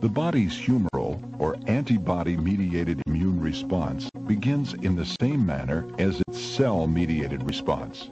The body's humoral or antibody-mediated immune response begins in the same manner as its cell-mediated response.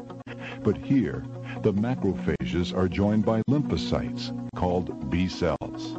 But here, the macrophages are joined by lymphocytes, called B cells.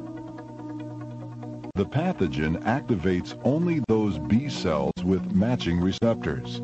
The pathogen activates only those B cells with matching receptors.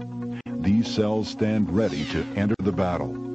These cells stand ready to enter the battle.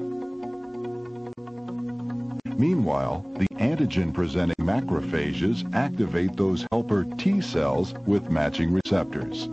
Meanwhile, the antigen-presenting macrophages activate those helper T cells with matching receptors.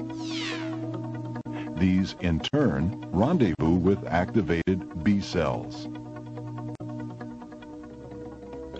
These, in turn, rendezvous with activated B cells.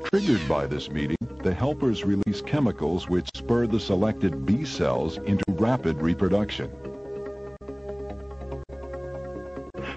Triggered by this meeting, the helpers release chemicals which spur the selected B cells into rapid reproduction.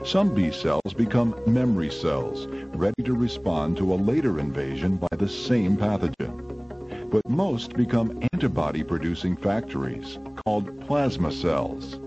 Some B cells become memory cells, ready to respond to a later invasion by the same pathogen. But most become antibody-producing factories, called plasma cells.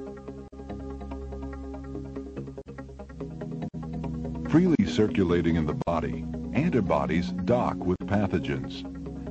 Freely circulating in the body, antibodies dock with pathogens.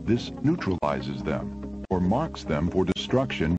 This neutralizes them, or marks them for destruction